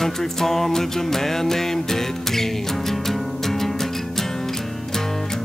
country farm lived a man named Ed Gein.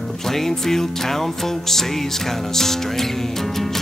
The Plainfield town folks say he's kinda strange.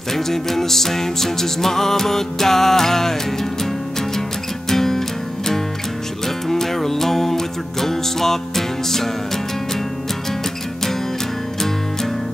Things ain't been the same since his mama died. She left him there alone with her ghost locked inside.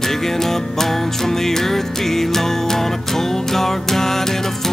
Digging up bones from the earth below on a cold, dark night in a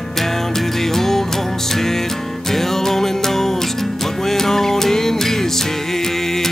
back down to the old homestead. Hell only knows what went on in his head.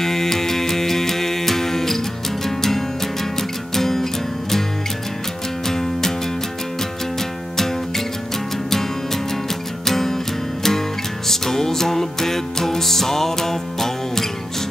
Skulls on the bedpost, sawed off bones.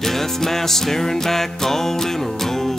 Death mask staring back all in a row.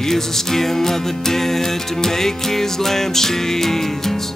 He used the skin of the dead to make his lampshades.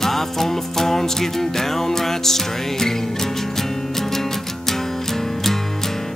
Life on the farm's getting downright strange.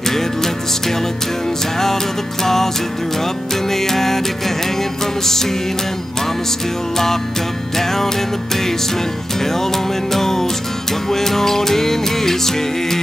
It let the skeletons out of the closet. They're up in the attic, hanging from the ceiling. Mama's still locked up down in the basement. Hell only knows what went on in his head.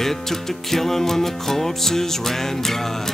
It took the killing when the corpses ran dry.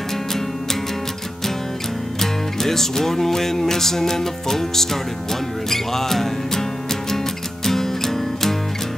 Miss Worden went missing and the folks started wondering why.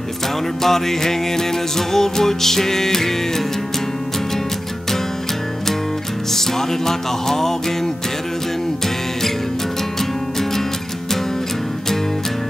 They found her body hanging in his old wood shed. Slotted like a hog and deader than dead.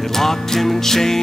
They locked him in chains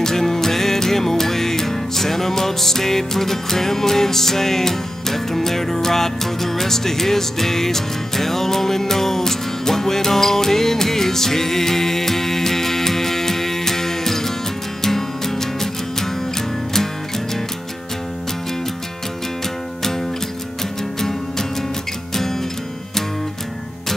upstate for the criminally insane. Left him there to rot for the rest of his days. Hell only knows what went on in his head.